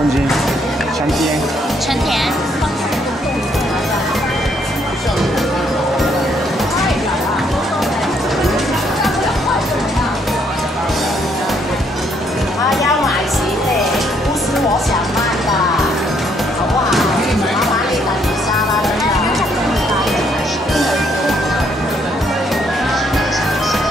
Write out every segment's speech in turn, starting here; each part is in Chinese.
香甜，纯甜。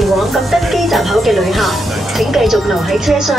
前往金德基站口嘅旅客，请继续留喺车上。